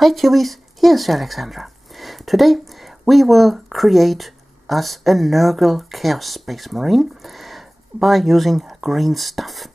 Hi Tubies, here's Alexandra. Today we will create us a Nurgle Chaos Space Marine by using green stuff.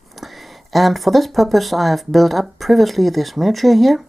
And for this purpose I have built up previously this miniature here.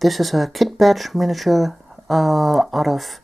This is a kitbash miniature uh, out of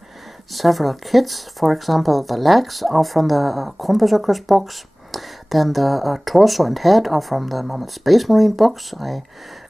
several kits. For example, the legs are from the uh, Berserkers box. Then the uh, torso and head are from the normal Space Marine box. I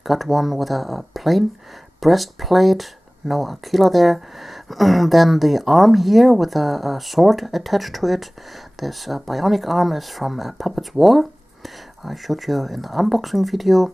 got one with a, a plain breastplate, no Aquila there. then the arm here with a, a, sword attached to it. This uh, bionic arm is from uh, Puppets War. I showed you in the unboxing video.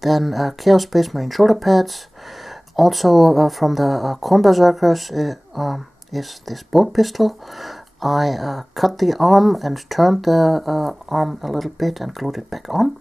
Then uh, Chaos Space Marine shoulder pads. Also uh, from the uh, Berserkers uh, um, is this bolt pistol. I uh, cut the arm and turned the arm a little bit and glued it back on.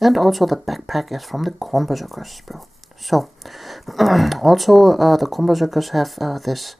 And also the backpack is from the Khorne Berserkers So, also uh, the Berserkers have uh, this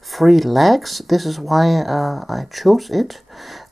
free legs. This is why uh, I chose it.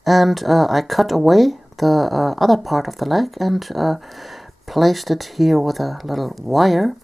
And uh, I cut away the other part of the leg and placed it here with a little wire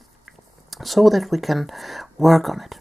so that we can work on it.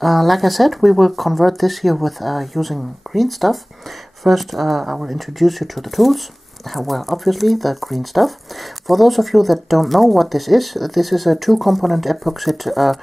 Uh, like I said, we will convert this here with uh, using green stuff. First, uh, I will introduce you to the tools. Uh, well, obviously, the green stuff. For those of you that don't know what this is, this is a two-component epoxide uh,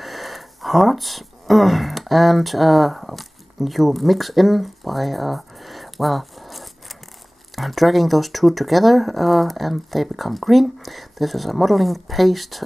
hearts, and uh, you mix in by, well, dragging those two together, and they become green. This is a modeling paste,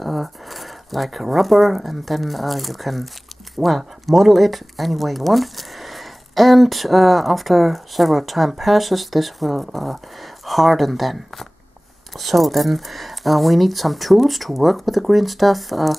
like rubber, and then you can well, model it any way you want. And uh, after several time passes, this will uh, harden then. So then uh, we need some tools to work with the green stuff. Uh,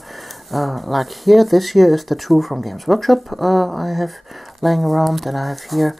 uh, like here, this here is the tool from Games Workshop uh, I have laying around. And I have here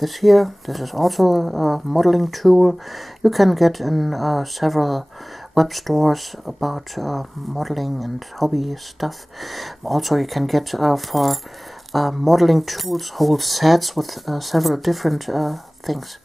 this here. This is also a modeling tool. You can get in several web stores about uh, modeling and hobby stuff. Also, you can get uh, for uh, modeling tools whole sets with uh, several different uh, things.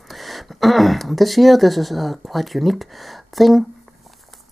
this year, this is a quite unique thing,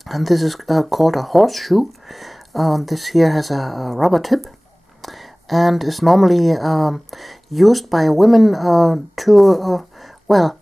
and this is uh, called a horseshoe. this here has a, a, rubber tip and is normally um, used by women to, well,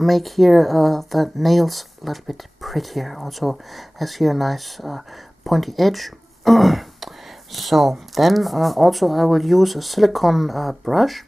make here uh, the nails a little bit prettier also has here a nice uh, pointy edge so then uh, also I will use a silicone uh, brush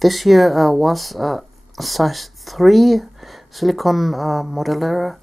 this here uh, was uh, size 3 silicone modeler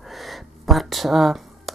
but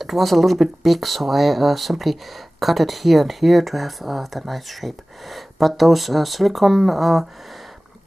it was a little bit big so I simply cut it here and here to have the nice shape. But those silicone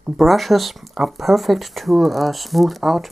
brushes are perfect to uh, smooth out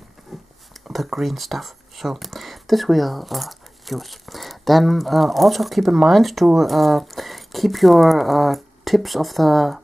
the green stuff. So this we'll uh, use. Then uh, also keep in mind to uh, keep your uh, tips of the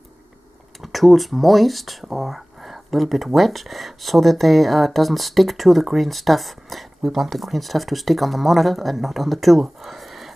tools moist or a little bit wet so that they uh, doesn't stick to the green stuff we want the green stuff to stick on the monitor and not on the tool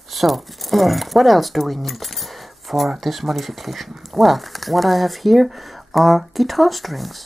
so what else do we need for this modification well what I have here are guitar strings.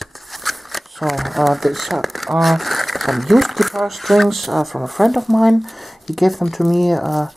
So uh, these are some used guitar strings uh, from a friend of mine. He gave them to me uh,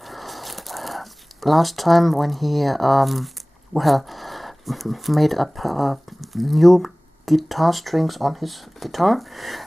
last time when he um, well made up uh, new guitar strings on his guitar,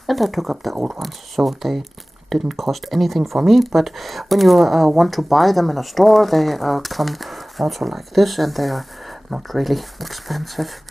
and I took up the old ones. So they didn't cost anything for me. But when you uh, want to buy them in a store, they uh, come also like this, and they are not really expensive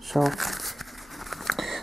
so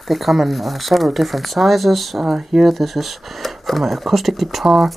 they come in uh, several different sizes uh, here this is from an acoustic guitar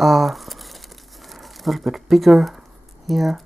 uh, a little bit bigger here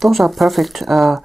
those are perfect uh,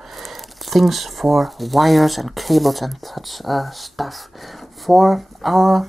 things for wires and cables and such uh, stuff for our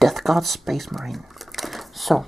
Death Guard Space Marine so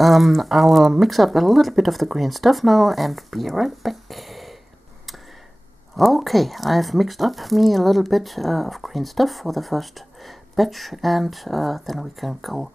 um, I will mix up a little bit of the green stuff now and be right back Okay, I've mixed up me a little bit uh, of green stuff for the first batch and uh, then we can go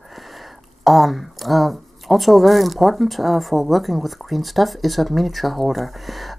on. Uh, also very important uh, for working with green stuff is a miniature holder.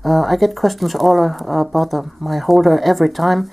Uh, I get questions all uh, about the, my holder every time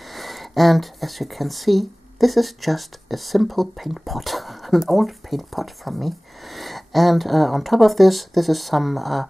and as you can see this is just a simple paint pot, an old paint pot from me. And on top of this, this is some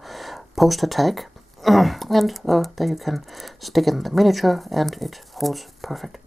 poster tack and uh, there you can stick in the miniature and it holds perfect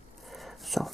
so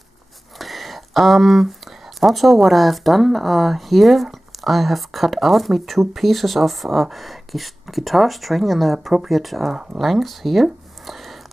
um, also what I have done uh, here I have cut out me two pieces of uh, guitar string in the appropriate uh, length here.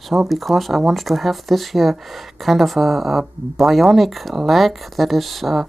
So because I want to have this here kind of a, a bionic leg that is uh,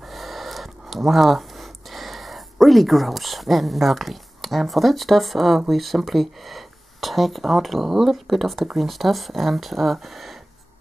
well really gross and ugly. And for that stuff uh, we simply take out a little bit of the green stuff and uh,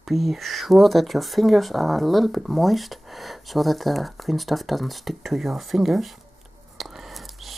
be sure that your fingers are a little bit moist so that the green stuff doesn't stick to your fingers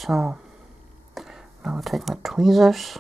so now I take my tweezers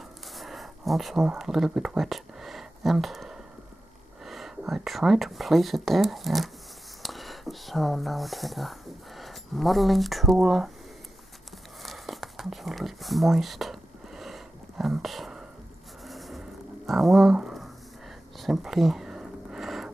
also a little bit wet and I try to place it there yeah. So now I take a modeling tool also a little bit moist and I will simply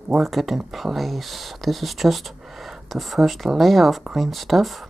work it in place. This is just the first layer of green stuff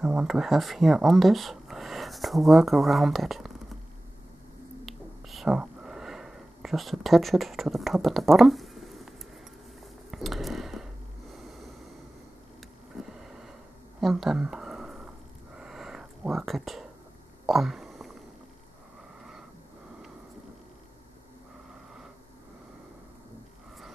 I want to have here on this to work around it. So just attach it to the top and the bottom. And then work it on.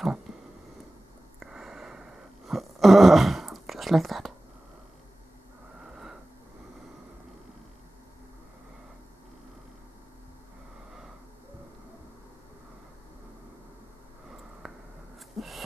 So just like that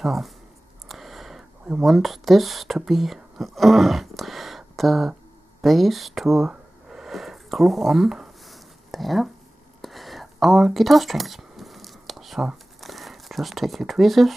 so we want this to be the base to glue on there. Our guitar strings. So just take your tweezers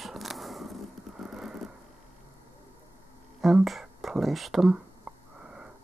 and place them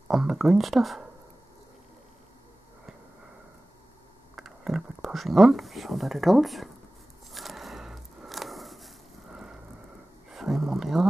on the green stuff. A little bit pushing on so that it holds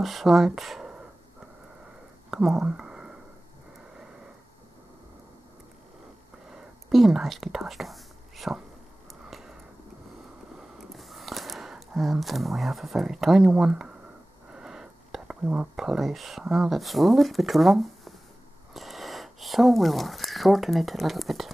side come on. Be a nice guitar string. So and then we have a very tiny one that we will place. Oh that's a little bit too long. So we will shorten it a little bit.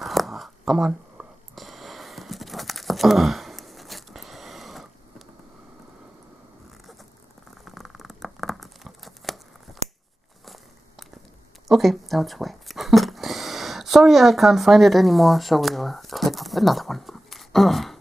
Ah, come on okay now it's away. Sorry I can't find it anymore so we will click on another one.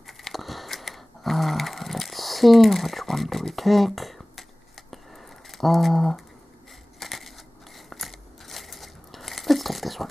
Uh, let's see which one do we take? Uh, let's take this one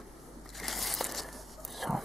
so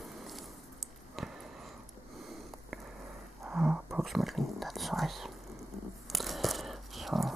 uh, approximately that size so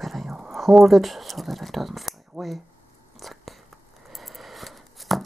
better you hold it so that it doesn't fly away.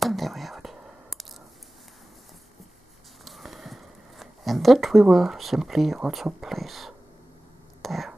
And there we have it. And that we will simply also place there.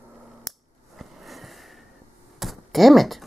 Damn it.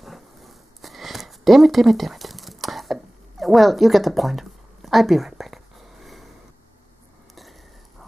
Damn it damn it damn it. Uh, well you get the point. I'll be right back.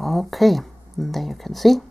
Okay. And there you can see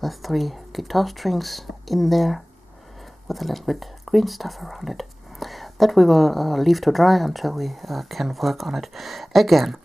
the three guitar strings in there with a little bit green stuff around it that we will uh, leave to dry until we uh, can work on it again.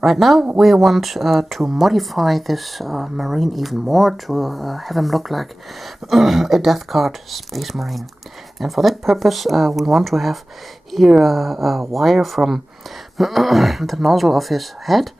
Right now we want uh, to modify this uh, marine even more to uh, have him look like a Death Guard Space Marine. And for that purpose uh, we want to have here a, a wire from the nozzle of his head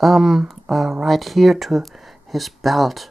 um, right here to his belt.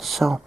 So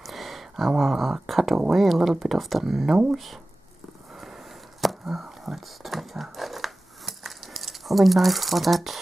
I will cut away a little bit of the nose uh, let's take a hobby knife for that.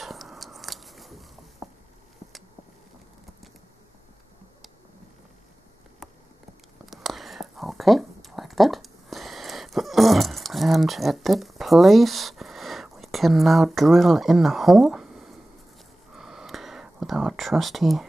Okay, like that. and at that place we can now drill in a hole with our trusty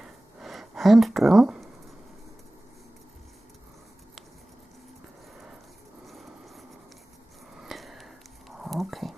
hand drill. Okay.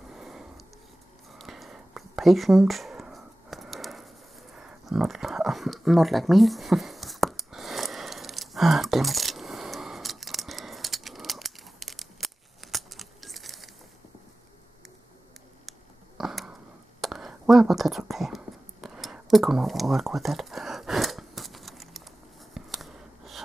Be patient. Not, uh, not like me. ah, damn it. Well, but that's okay. We can work with it.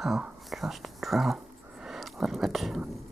So, just draw a little bit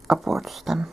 upwards then.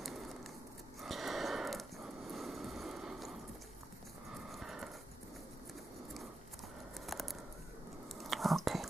Okay.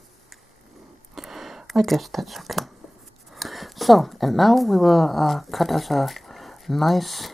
I guess that's okay. So, and now we will uh, cut us a nice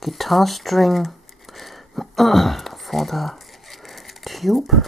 guitar string for the tube.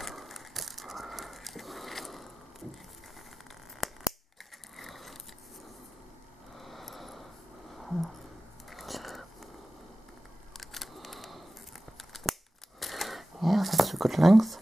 Yeah, that's a good length.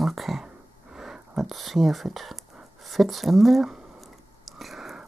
okay, let's see if it fits in there.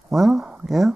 Well, yeah.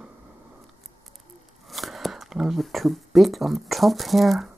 A little bit too big on top here.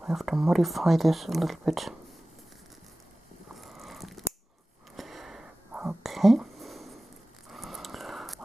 We have to modify this a little bit. Okay.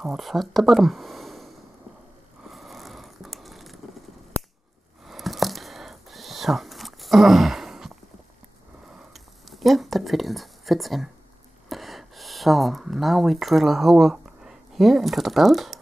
Also at the bottom. So, yeah, that fit in, fits in. So now we drill a hole here into the belt.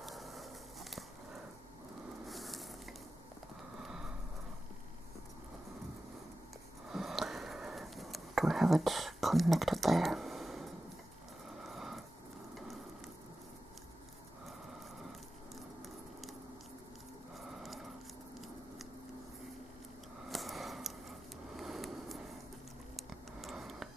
To have it connected there.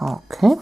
Okay.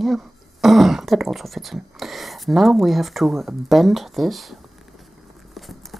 Yeah, that also fits in. Now we have to bend this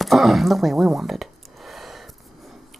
the way we want it,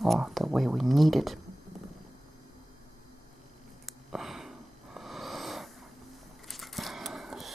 or the way we need it.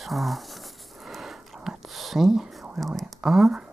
So let's see where we are.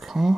Okay.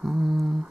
Hmm.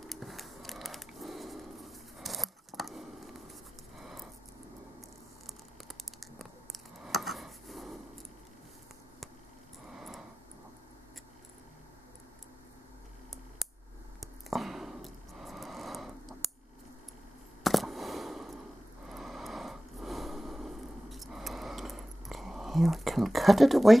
Here we can cut it away.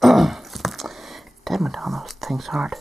Damn it, how those things hard.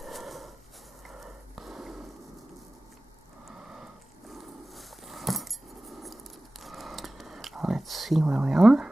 Let's see where we are.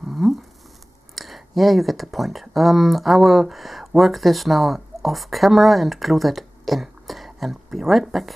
Hmm. Yeah, you get the point. Um, I will work this now off camera and glue that in. And be right back.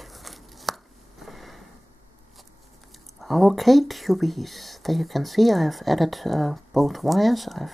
Okay, tubies. There you can see I have added uh, both wires. I've,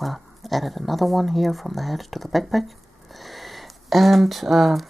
well, added another one here from the head to the backpack. And, uh,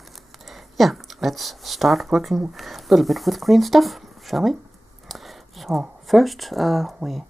yeah, let's start working a little bit with green stuff, shall we? So, first uh, we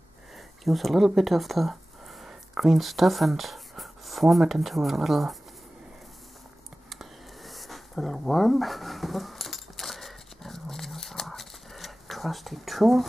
use a little bit of the green stuff and form it into a little little worm. And we use our trusty tool.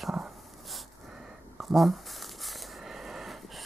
So, come on.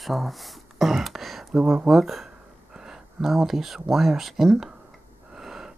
So, we will work now these wires in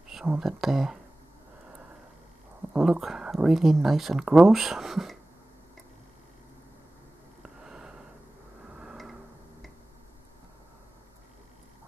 so that they look really nice and gross.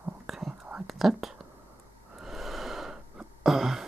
okay, like that.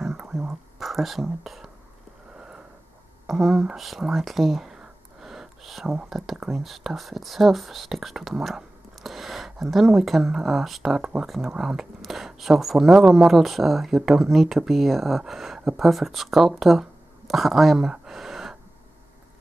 and we were pressing it on slightly so that the green stuff itself sticks to the model. and then we can uh, start working around. So for Nurgle models, uh, you don't need to be a, a perfect sculptor. I am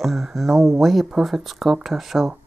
in no way a perfect sculptor, so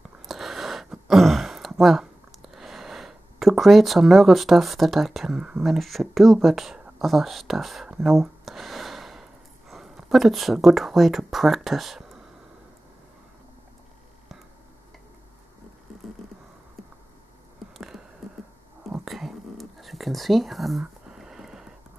well, to create some Nurgle stuff that I can manage to do, but other stuff, no. But it's a good way to practice. Okay, as you can see, I'm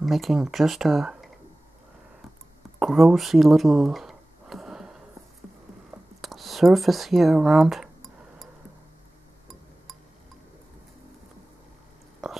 making just a grossy little surface here around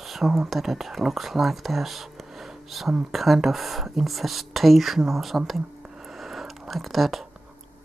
so that it looks like there's some kind of infestation or something like that.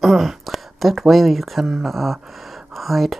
that way you can uh, hide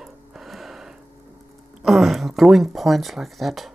gluing points like that.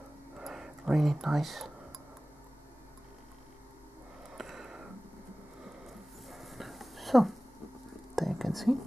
Really nice. So, there you can see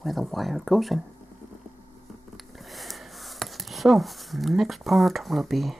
where the wire goes in. So, next part will be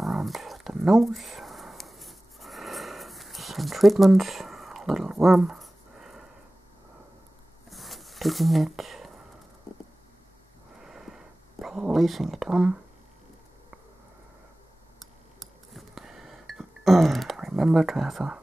around the nose. Some treatment, little worm, taking it, placing it on. Remember to have a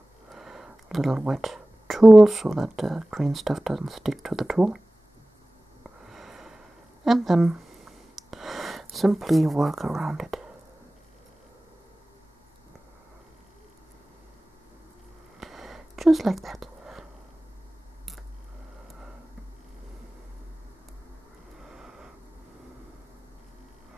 little wet tool so that the green stuff doesn't stick to the tool. And then simply work around it. Just like that.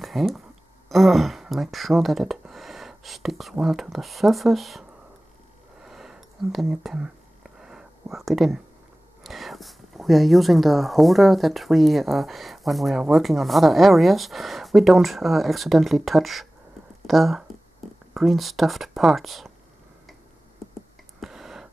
Okay, make sure that it sticks well to the surface and then you can work it in. We are using the holder that we, uh, when we are working on other areas, we don't uh, accidentally touch the green stuffed parts.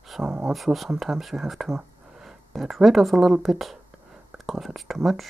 So also sometimes you have to get rid of a little bit because it's too much.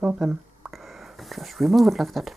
So then just remove it like that.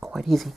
Quite easy.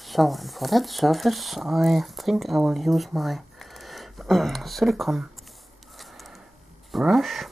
So, and for that surface, I think I will use my silicone brush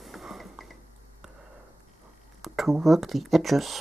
to work the edges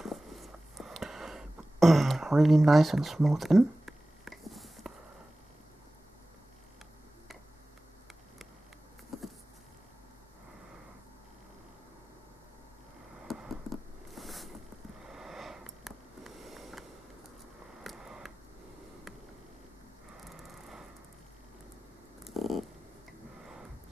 really nice and smooth in.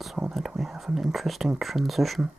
so that we have an interesting transition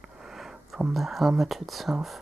from the helmet itself.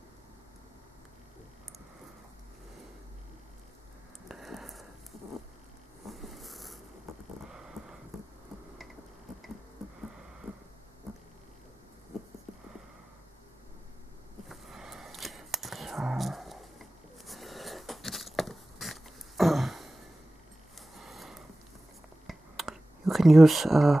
you use uh,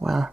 well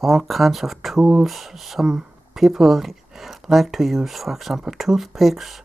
all kinds of tools. Some people like to use for example toothpicks.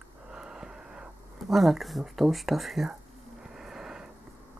I like to use those stuff here?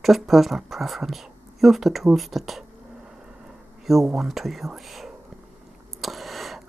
Just personal preference. Use the tools that you want to use.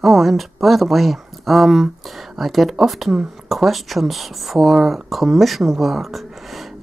Oh and by the way um, I get often questions for commission work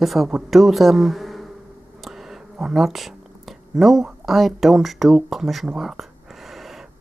if I would do them or not no, I don't do commission work.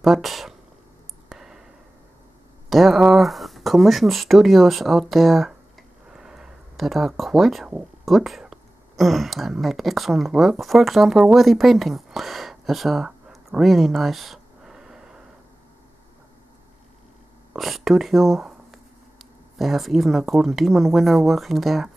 But there are commission studios out there that are quite good and make excellent work. For example, Worthy Painting is a really nice studio. They have even a Golden Demon winner working there.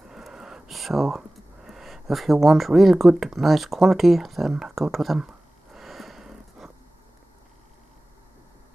So if you want really good nice quality then go to them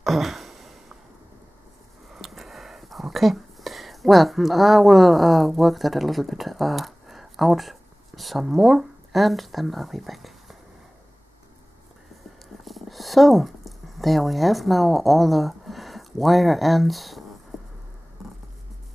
okay well, I will uh, work that a little bit uh, out some more and then I'll be back. So, there we have now all the wire ends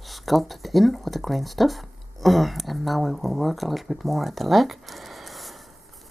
sculpted in with the green stuff. and now we will work a little bit more at the leg.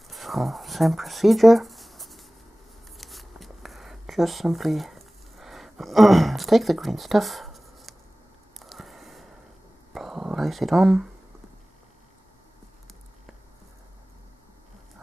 So, same procedure. Just simply take the green stuff, place it on.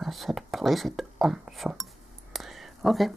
I said place it on, so okay,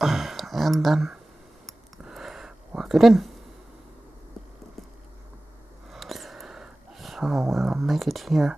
and then work it in. So we'll make it here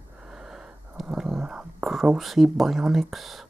a little grossy bionics.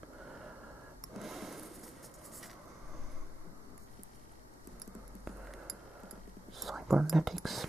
cybernetics.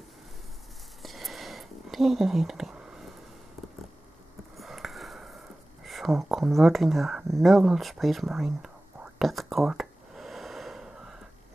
So converting a Nurgle Space Marine or Death Guard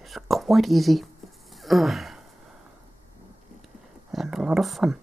is quite easy and a lot of fun.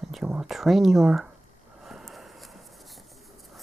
And you will train your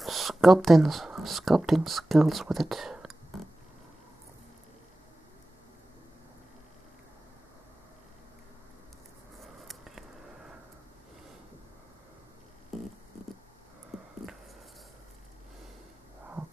sculpting sculpting skills with it.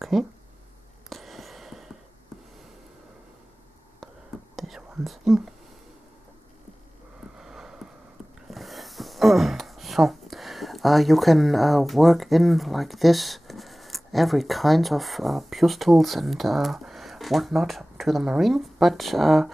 Okay. This one's in. so, uh, you can uh, work in like this every kind of uh, pustules and uh, whatnot to the marine, but uh,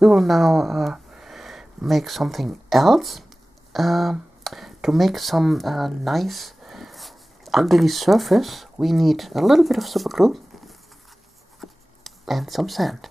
we will now uh, make something else uh, to make some uh, nice ugly surface we need a little bit of super glue and some sand.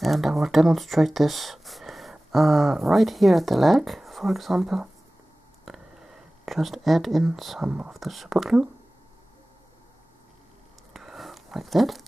And I will demonstrate this uh, right here at the leg for example just add in some of the super glue. Like that.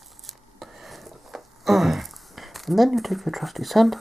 And then you take your trusty sand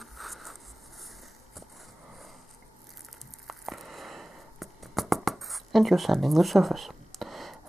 and you're sanding the surface.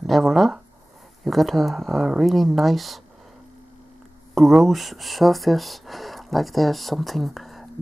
And voila you get a, a really nice gross surface. Like there's something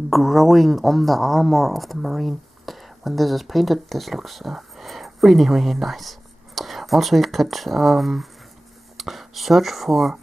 growing on the armor of the marine. When this is painted this looks uh, really really nice. Also you could um, search for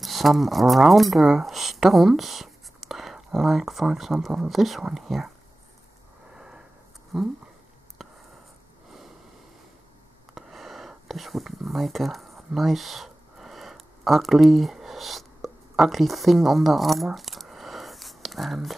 some rounder stones like for example this one here. Hmm? this would make a nice ugly ugly thing on the armor. And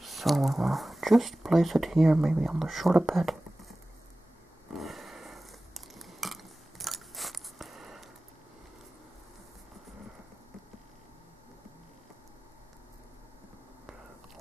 so we'll just place it here maybe on the shoulder pad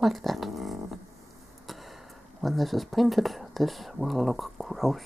like that. When this is painted this will look gross.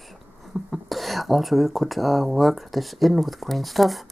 Also you could uh, work this in with green stuff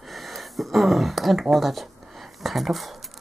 and all that kind of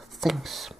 things.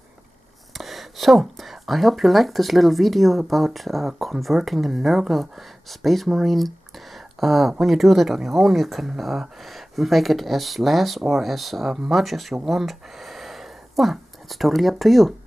So I hope you liked this little video about uh, converting a Nurgle Space Marine uh, when you do that on your own you can uh, make it as less or as uh, much as you want. Well it's totally up to you.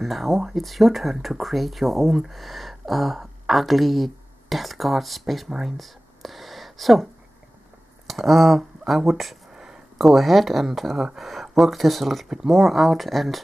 Now it's your turn to create your own uh, ugly Death Guard Space Marines. So, uh, I would go ahead and work this a little bit more out and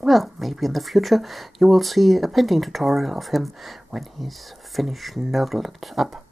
well, maybe in the future you will see a painting tutorial of him when he's finished nurgled up.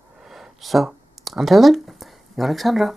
So, until then, you're Alexandra.